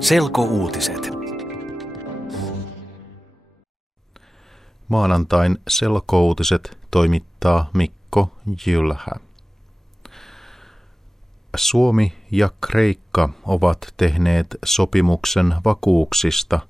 Selkouutiset. Maanantain selkouutiset toimittaa Mikko Jylhä. Suomi ja Kreikka ovat tehneet sopimuksen vakuuksista,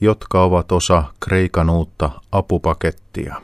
jotka ovat osa Kreikan uutta apupakettia.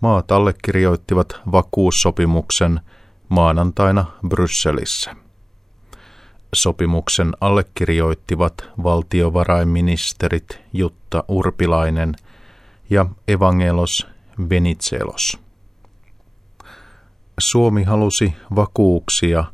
Maat allekirjoittivat vakuussopimuksen maanantaina Brysselissä. Sopimuksen allekirjoittivat valtiovarainministerit Jutta Urpilainen ja Evangelos Venizelos. Suomi halusi vakuuksia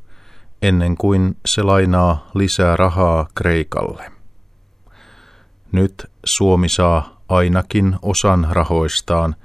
ennen kuin se lainaa lisää rahaa Kreikalle. Nyt Suomi saa ainakin osan rahoistaan,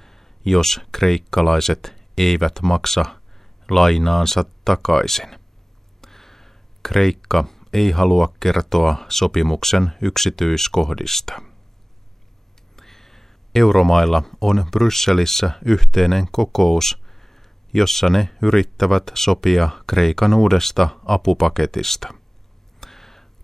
jos kreikkalaiset eivät maksa lainaansa takaisin. Kreikka ei halua kertoa sopimuksen yksityiskohdista. Euromailla on Brysselissä yhteinen kokous, jossa ne yrittävät sopia Kreikan uudesta apupaketista.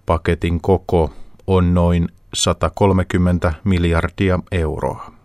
Paketin koko on noin 130 miljardia euroa.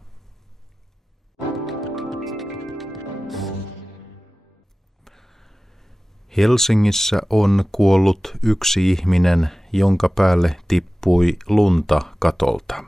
Helsingissä on kuollut yksi ihminen, jonka päälle tippui lunta katolta.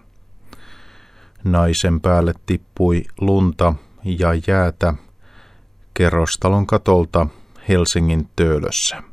Naisen päälle tippui lunta ja jäätä kerrostalon katolta Helsingin töölössä.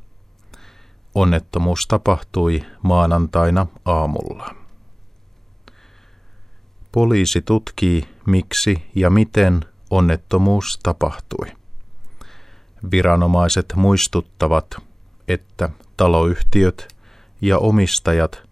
Onnettomuus tapahtui maanantaina aamulla. Poliisi tutkii, miksi ja miten onnettomuus tapahtui. Viranomaiset muistuttavat, että taloyhtiöt ja omistajat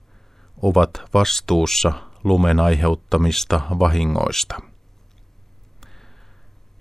ovat vastuussa lumen aiheuttamista vahingoista.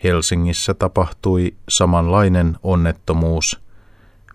Helsingissä tapahtui samanlainen onnettomuus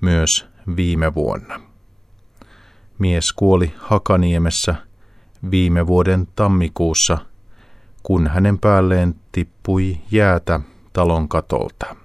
myös viime vuonna. Mies kuoli Hakaniemessä viime vuoden tammikuussa, kun hänen päälleen tippui jäätä talon katolta.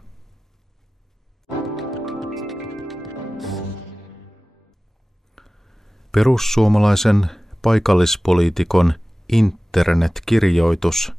Perussuomalaisen paikallispoliitikon internetkirjoitus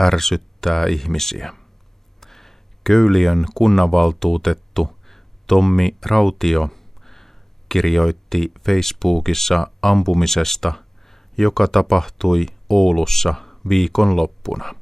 ärsyttää ihmisiä. Köyliön kunnanvaltuutettu Tommi Rautio kirjoitti Facebookissa ampumisesta, joka tapahtui Oulussa viikonloppuna.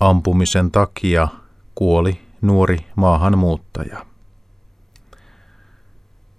Ampumisen takia kuoli nuori maahanmuuttaja.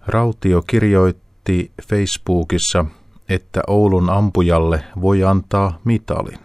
Rautio kirjoitti, kirjoitti Facebookissa, että Oulun ampujalle voi antaa mitalin.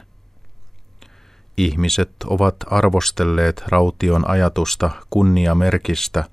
Ihmiset ovat arvostelleet Raution ajatusta kunniamerkistä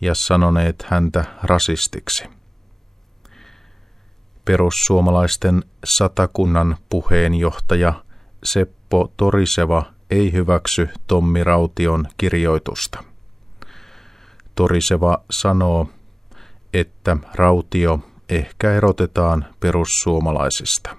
ja sanoneet häntä rasistiksi. Perussuomalaisten satakunnan puheenjohtaja Seppo Toriseva ei hyväksy Tommi Raution kirjoitusta. Toriseva sanoo, että rautio ehkä erotetaan perussuomalaisista.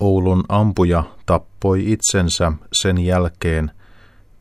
Oulun ampuja tappoi itsensä sen jälkeen,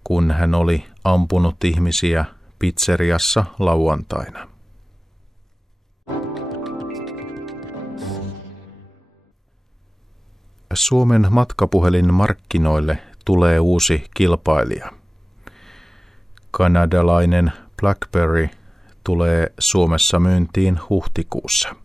kun hän oli ampunut ihmisiä pizzeriassa lauantaina. Suomen matkapuhelin markkinoille tulee uusi kilpailija. Kanadalainen BlackBerry tulee Suomessa myyntiin huhtikuussa.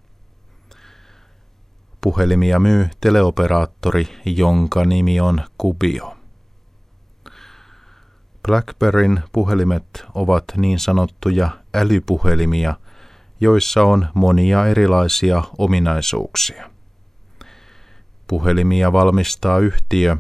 Puhelimia myy teleoperaattori, jonka nimi on Kubio. BlackBerryn puhelimet ovat niin sanottuja älypuhelimia, joissa on monia erilaisia ominaisuuksia. Puhelimia valmistaa yhtiö,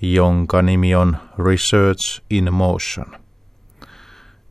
jonka nimi on Research in Motion –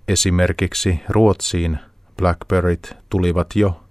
Esimerkiksi Ruotsiin Blackberryt tulivat jo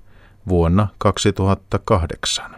vuonna 2008.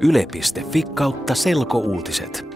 Yle.fi kautta selkouutiset.